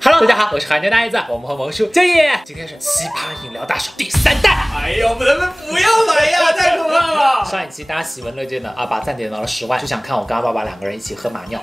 Hello，大家好，我是海牛呆子，我们和萌叔建议，今天是奇葩饮料大赏第三弹。哎呦，我们不要来呀，太可怕了！上一期大家喜闻乐见的啊，把赞点到了十万，就想看我跟阿爸爸两个人一起喝马尿。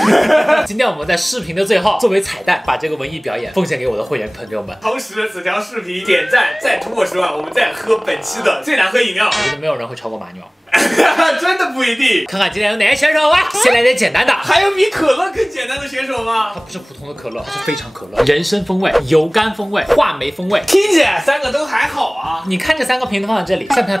今天我们在视频的最后，作为彩蛋，把这个文艺表演奉献给我的会员朋友们。同时，此条视频点赞再突破十万，我们再喝本期的最难喝饮料。我觉得没有人会超过马尿。真的不一定。看看今天有哪些选手吧？先来点简单的。还有比可乐更简单的选手吗？它不是普通的可乐，它是非常可乐，人参风味、油甘风味、话梅风味。听起来三个都还好啊。你看这三个瓶子放在这里，像不像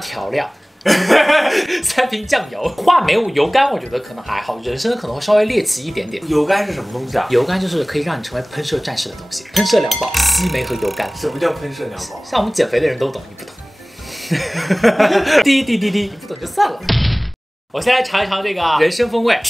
调料，三瓶酱油。话梅油甘我觉得可能还好，人参可能会稍微猎奇一点点。油甘是什么东西啊？油甘就是可以让你成为喷射战士的东西。喷射两宝：西梅和油甘。什么叫喷射两宝？像我们减肥的人都懂，你不懂。滴滴滴滴，你不懂就算了。我先来尝一尝这个人参风味。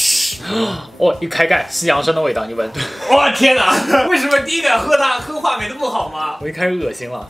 哦，一开盖，西洋参的味道，你闻。我天哪！为什么第一点喝它喝话梅的不好吗？我一开始恶心了。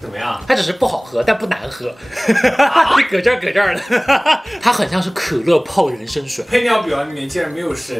怎么样？它只是不好喝，但不难喝。你搁这儿搁这儿的，它很像是可乐泡人参水。配料表里面竟然没有参，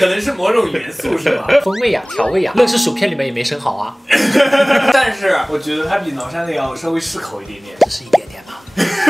可能是某种元素 是吧？风味呀，调味呀。乐事薯片里面也没生蚝啊。但是我觉得它比崂山的要稍微适口一点点，只是一点点吧。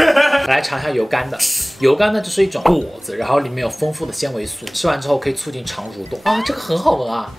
来尝一下油干的，油干呢就是一种果子，然后里面有丰富的纤维素，吃完之后可以促进肠蠕动啊，这个很好闻啊。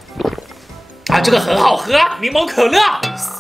啊，这个很好喝，柠檬可乐。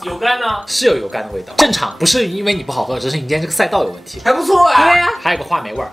油干呢？是有油干的味道，正常，不是因为你不好喝，只是你今天这个赛道有问题。还不错啊。对呀，还有个话梅味儿。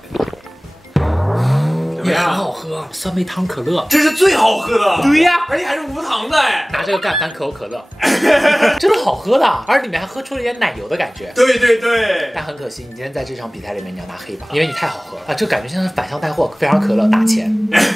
也很好喝，酸梅汤可乐，这是最好喝的。对呀，而且还是无糖的哎。拿这个干翻可口可乐，真的好喝的，而里面还喝出了一点奶油的感觉。对对对，但很可惜，你今天在这场比赛里面你要拿黑榜，因为你太好喝了啊！这感觉像是反向带货，非常可乐打钱。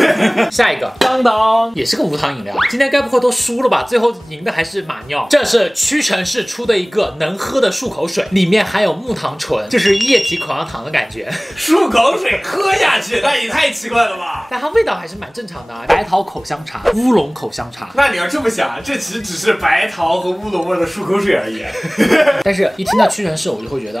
下一个，当当，也是个无糖饮料，今天该不会都输了吧？最后赢的还是马尿。这是屈臣氏出的一个能喝的漱口水，里面含有木糖醇，就是液体口香糖的感觉。漱口水喝下去，那也太奇怪了吧？但它味道还是蛮正常的，白桃口香茶、乌龙口香茶。那你要这么想，这其实只是白桃和乌龙味的漱口水而已。但是，一听到屈臣氏，我就会觉得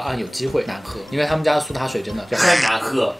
啊，有机会难喝，因为他们家的苏打水真的太难喝。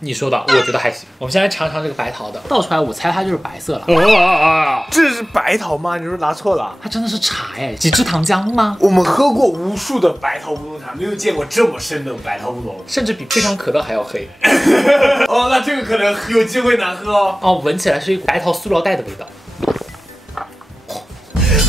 你说的，我觉得还行。我们先来尝尝这个白桃的，倒出来我猜它就是白色了。这是白桃吗？你是不是拿错了？它真的是茶哎，几支糖浆吗？我们喝过无数的白桃乌龙茶，没有见过这么深的白桃乌龙，甚至比非常可乐还要黑。哦，那这个可能有机会难喝哦。哦，闻起来是一股白桃塑料袋的味道，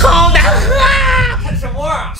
好难喝？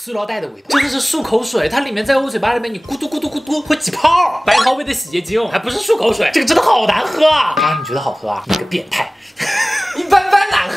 塑料袋的味道，真的是漱口水，它里面在我嘴巴里面，你咕嘟咕嘟咕嘟会起泡。白桃味的洗洁精，还不是漱口水，这个真的好难喝啊！啊，你觉得好喝啊？你个变态！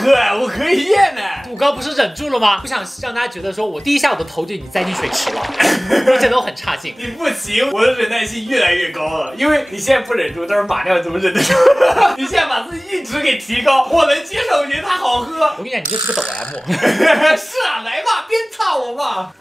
喝哎，我可以咽呢。我刚不是忍住了吗？不想让大家觉得说我第一下我的头就已经栽进水池了，而且都很差劲。你不行，我的忍耐性越来越高了，因为你现在不忍住，但是马尿怎么忍得住？你现在把自己一直给提高，我能接受，我觉得它好喝。我跟你讲，你就是个抖 M。是啊，来吧，鞭策我吧。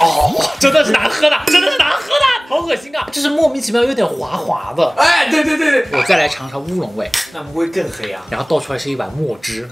哦，真的是难喝的，真的是难喝的，好恶心啊！就是莫名其妙有点滑滑的。哎，对对对对，我再来尝尝乌龙味，那不会更黑啊？然后倒出来是一碗墨汁，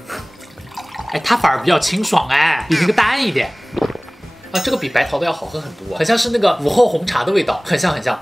哎，它反而比较清爽，哎，比那个淡一点。啊，这个比白桃的要好喝很多，很像是那个午后红茶的味道，很像很像。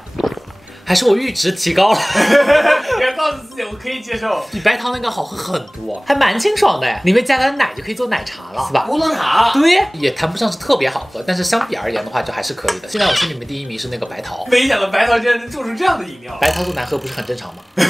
还是我阈值提高了，告诉自己我可以接受，比白桃那个好喝很多，还蛮清爽的，里面加点奶就可以做奶茶了，是吧？乌龙茶，对，也谈不上是特别好喝，但是相比而言的话就还是可以的。现在我心里面第一名是那个白桃，没想到白桃竟然能做出这样的饮料，白桃做难喝不是很正常吗？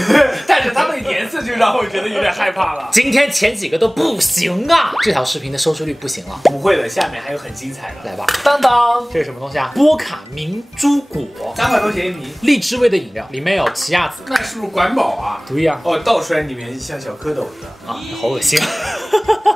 但是它的颜色就让我觉得有点害怕了。今天前几个都不行啊，这条视频的收视率不行了。不会的，下面还有很精彩的，来吧，当当，这是什么东西啊？波卡明珠果，三块多钱一瓶，荔枝味的饮料，里面有。奇亚籽，那是不是管饱啊？对呀。哦，倒出来里面像小蝌蚪一样啊，好恶心。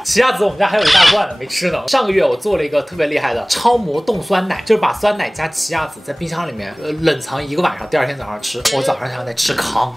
奇亚籽我们家还有一大罐呢，没吃呢。上个月我做了一个特别厉害的超模冻酸奶，就是把酸奶加奇亚籽在冰箱里面呃冷藏一个晚上，第二天早上吃。我早上想在吃糠，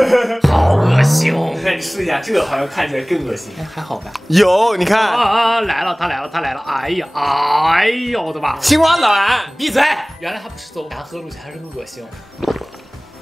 好恶心。那你试一下，这个好像看起来更恶心。哎，还好吧？有，你看啊啊来了，他来了，他来了。哎呀，哎呦我的妈！青蛙卵，闭嘴！原来他不是走难喝路线，还是个恶心。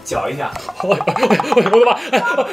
嚼一下，我 我我的妈！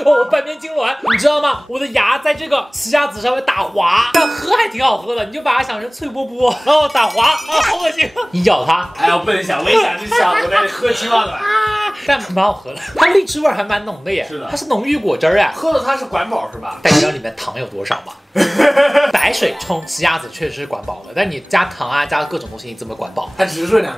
我半边痉挛，你知道吗？我的牙在这个奇亚籽上面打滑，但喝还挺好喝的，你就把它想成脆波波，然后打滑啊，好恶心！你咬它，哎呀，不能想，我一想就想我在喝青蛙卵。但蛮好喝的。它荔枝味儿还蛮浓的耶，是的它是浓郁果汁儿哎。喝了它是管饱是吧？但你知道里面糖有多少吗？白水冲奇亚籽确实是管饱的，但你加糖啊，加各种东西，你怎么管饱？它只是热量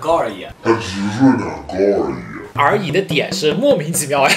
高而已。它只是热量高而已。而已的点是莫名其妙哎。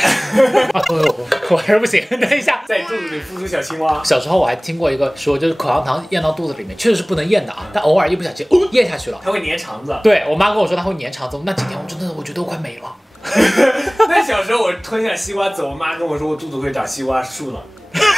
啊，我我我还是不行。等一下，在肚子里孵出小青蛙，小时候我还听过一个说，就是口香糖咽到肚子里面确实是不能咽的啊，但偶尔一不小心，哦，咽下去了。它会粘肠子。对我妈跟我说它会粘肠子，那几天我真的我 觉得我快没了。那小时候我吞下西瓜籽，我妈跟我说我肚子会长西瓜树呢。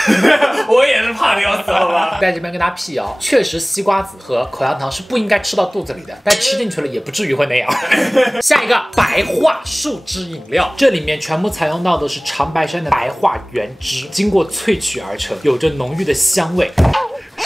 我也是怕的要死，好吧？在这边跟大家辟谣，确实西瓜子和口香糖是不应该吃到肚子里的，但吃进去了也不至于会那样。下一个白桦树汁饮料，这里面全部采用到的是长白山的白桦原汁，经过萃取而成，有着浓郁的香味。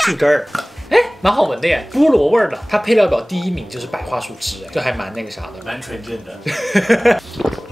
树根儿，哎，蛮好闻的耶，菠萝味儿的。它配料表第一名就是白桦树汁，哎，这还蛮那个啥的。蛮纯正的。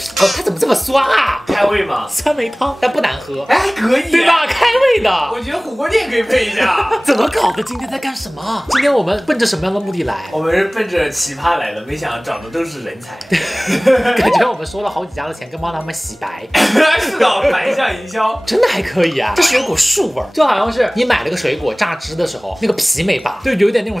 哦，它怎么这么酸啊？开胃吗？酸梅汤，但不难喝，哎，还可以，对？吧？开胃的。我觉得火锅店可以配一下。怎么搞的？今天在干什么？今天我们奔着什么样的目的来？我们是奔着奇葩来的，没想到找的都是人才。感觉我们收了好几家的钱，跟帮他们洗白，是的，反向营销。真的还可以啊。这水果树味儿，就好像是你买了个水果榨汁的时候，那个皮没拔，就有点那种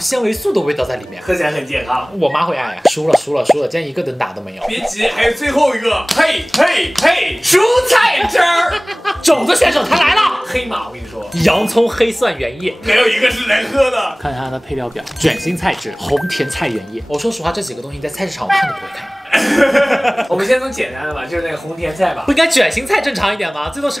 纤维素的味道在里面。喝起来很健康。我妈会爱呀。输了，输了，输了，今天一个能打都没有。别急，还有最后一个，嘿嘿嘿，蔬菜汁儿。种子选手他来了，黑马，我跟你说，洋葱、黑蒜、原叶。没有一个是能喝的。看一下它的配料表，卷心菜汁、红甜菜原叶。我说实话，这几个东西在菜市场我看都不会看。我们先从简单的吧，就是那个红甜菜吧不。应该卷心菜正常一点吗？最多是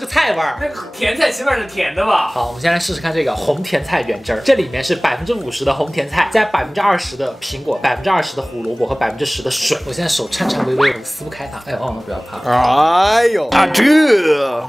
个菜味儿。那个甜菜起码是甜的吧？好，我们先来试试看这个红甜菜原汁儿，这里面是百分之五十的红甜菜，加百分之二十的苹果，百分之二十的胡萝卜和百分之十的水。我现在手颤颤巍巍，我撕不开它。哎呦，哦，不要怕，哎呦，啊这，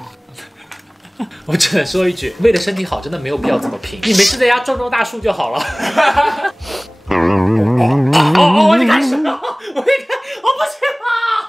我只能说一句，为了身体好，真的没有必要这么拼。你没事在家种种大树就好了。哦哦，我就开始了，我一看，我不行了，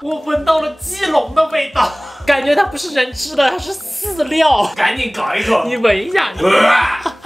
我闻到了鸡笼的味道，感觉它不是人吃的，它是饲料。赶紧搞一口。你闻一下，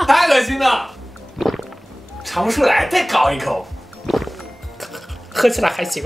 太恶心了，尝不出来，再搞一口。喝起来还行。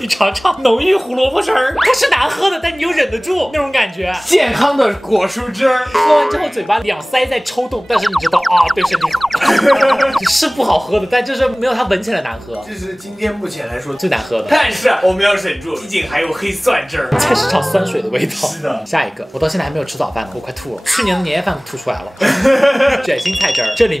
你尝尝浓郁胡萝卜汁儿，它是难喝的，但你又忍得住那种感觉。健康的果蔬汁儿，喝完之后嘴巴两腮在抽动，但是你知道啊，对身体好，是不好喝的，但就是没有它闻起来难喝，这是今天目前来说最。最难喝的。但是我们要忍住，毕竟还有黑蒜汁儿。菜市场酸水的味道。是的下一个，我到现在还没有吃早饭呢，我快吐了。去年的年夜饭吐出来了。卷心菜汁儿，这里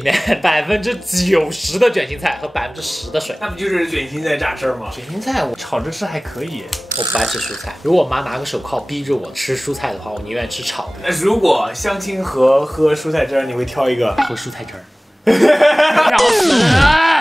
面 百分之九十的卷心菜和百分之十的水。那不就是卷心菜榨汁儿吗？卷心菜我炒着吃还可以，我不爱吃蔬菜。如果我妈拿个手铐逼着我吃蔬菜的话，我宁愿吃炒的那如果相亲和喝蔬菜汁儿，你会挑一个？喝蔬菜汁儿。然后死，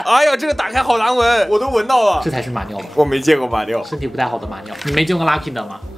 哎呀，这个打开好难闻，我都闻到了。这才是马尿吧？我没见过马尿，身体不太好的马尿。你没见过 Lucky 的吗？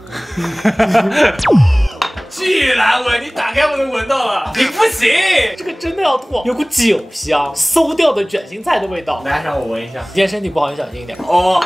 巨难闻，你打开我都闻到了，你不行。这个真的要吐，有股酒香，馊掉的卷心菜的味道。来，让我闻一下。今天身体不好，你小心一点。哦，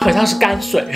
很像是泔水。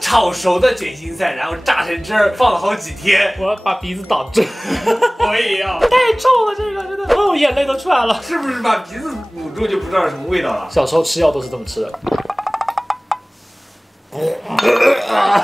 炒熟的卷心菜，然后榨成汁儿，放了好几天。我要把鼻子挡住，我也要，太臭了，这个真的，哦，眼泪都出来了。是不是把鼻子捂住就不知道是什么味道了？小时候吃药都是这么吃的。啊！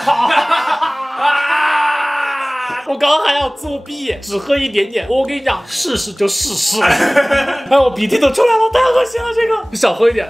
我刚刚还要作弊，只喝一点点。我跟你讲，试试就试试。哎，我鼻涕都出来了，太恶心了，这个。你少喝一点。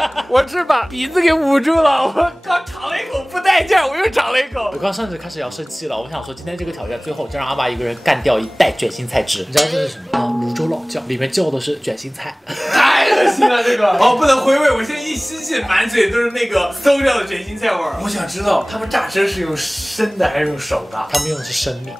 我是把鼻子给捂住了，我刚尝了一口不带劲儿，我又尝了一口我。刚甚至开始要生气了，我想说今天这个挑战最后就让阿爸一个人干掉一袋卷心菜汁。你知道这是什么吗？泸州老窖里面叫的是卷心菜。太恶心了，这个哦，不能回味。我现在一吸气，满嘴都是那个馊掉的卷心菜味儿。我想知道他们榨汁是用生的还是用熟的？他们用的是生命，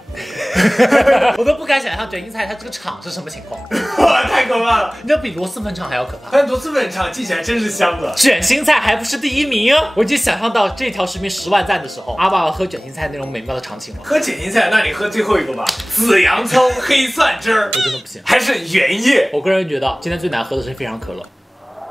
我都不敢想象卷心菜它这个厂是什么情况。哇，太可怕了！你知道比螺蛳粉厂还要可怕。但螺蛳粉厂记起来真是香的。卷心菜还不是第一名，我已经想象到这条视频十万赞的时候，阿爸喝卷心菜那种美妙的场景了。喝卷心菜，那你喝最后一个吧，紫洋葱黑蒜汁儿我，真的不行。还是原液。我个人觉得今天最难喝的是非常可乐，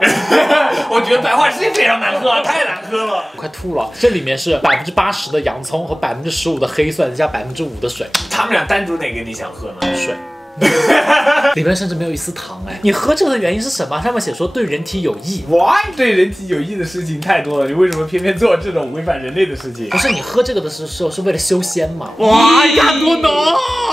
我觉得白话是非常难喝，太难喝了。我快吐了。这里面是百分之八十的洋葱和百分之十五的黑蒜，加百分之五的水。他们俩单独哪个你想喝呢？水，里面甚至没有一丝糖哎。你喝这个的原因是什么？上面写说对人体有益。Why？对人体有益的事情太多了，你为什么偏偏做这种违反人类的事情不？是你喝这个的时候是为了修仙吗？哇，你看多浓！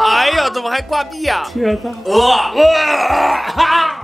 哎呀，怎么还挂壁啊？天哪！哇！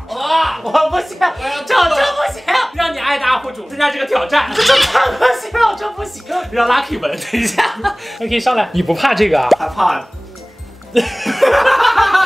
哇！我不行，这这不行！让你爱的 UP 主参加这个挑战，这太恶心了，这不行！让 Lucky 闻，等一下，Lucky 上来，你不怕这个啊？害怕。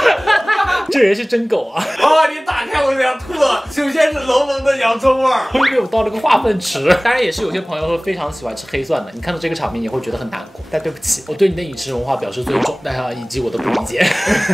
这人是真狗啊！哦，你打开我就想吐了。首先是浓浓的洋葱味儿，因为我倒了个化粪池。当然也是有些朋友会非常喜欢吃黑蒜的，你看到这个场面也会觉得很难过。但对不起，我对你的饮食文化表示尊重，但是以及我的不理解。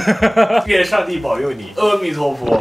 愿上帝保佑你，阿弥陀佛。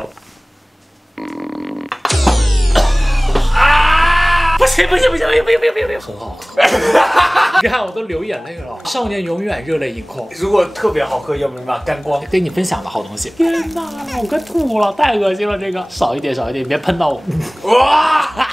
不行不行不行不行不行不行，很好喝。你看我都流眼泪了，少年永远热泪盈眶。如果特别好喝，要不你干光。跟你分享的好东西。天哪，我快吐了，太恶心了，这个少一点少一点，别喷到我。哇！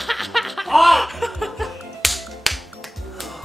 啊！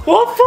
我疯。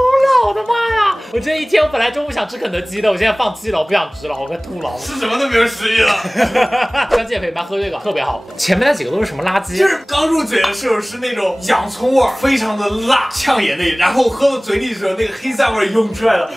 我这一天我本来中午想吃肯德基的，我现在放弃了，我不想吃了，我快吐了。吃什么都没有食欲了。想减肥吗？喝这个特别好喝。前面那几个都是什么垃圾？就是刚入嘴的时候是那种洋葱味儿，非常的辣，呛眼泪，然后喝到嘴里的时候，那个黑蒜味儿涌出来了，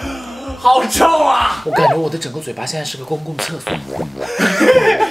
好臭啊！我感觉我的整个嘴巴现在是个公共厕所，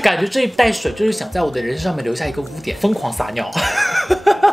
感觉这一袋水就是想在我的人生上面留下一个污点，疯狂撒尿。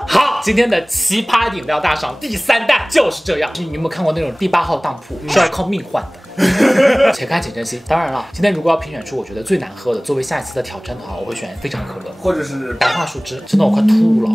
好，今天的奇葩饮料大赏第三弹就是这样。你有没有看过那种第八号当铺是要靠命换的？且看且珍惜。当然了，今天如果要评选出我觉得最难喝的，作为下一次的挑战的话，我会选非常可乐。或者是白桦树汁，真的我快吐了。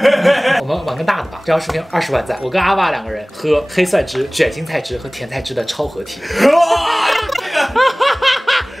我们玩个大的吧，这条视频二十万赞，我跟阿爸两个人喝黑蒜汁、卷心菜汁和甜菜汁的超合体。哇，这个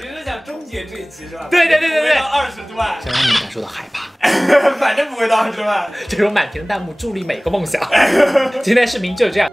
你是想终结这一期是吧？对对对对对二十之外，想让你们感受到害怕。反正不会到二十万。这种满屏的弹幕助力每个梦想。今天视频就是这样。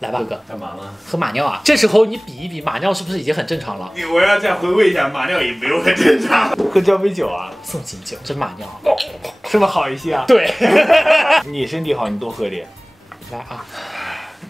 来吧，哥哥，干嘛呢？喝马尿啊！这时候你比一比，马尿是不是已经很正常了？你我要再回味一下，马尿也没有很正常。喝交杯酒啊，送行酒，真马尿。是不是好一些啊？对，你身体好，你多喝点。来啊！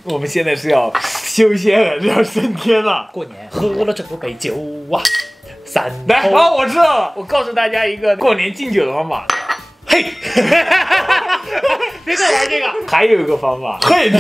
我们现在是要修仙了，是要升天了。过年喝了这么杯酒啊，三来，头好，我知道了。我告诉大家一个过年敬酒的方法。嘿，别再玩这个。还有一个方法，嘿，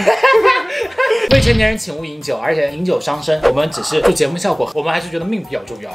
未成年人请勿饮酒，而且饮酒伤身。我们只是做节目效果，我们还是觉得命比较重要。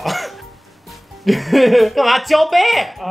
干嘛交杯？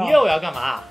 你以为我要干嘛？